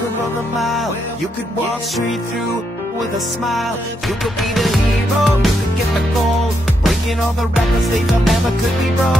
could run the mile. You could walk straight through with a smile. You could be the hero. You could get the gold. Breaking all the records they thought never could be broke.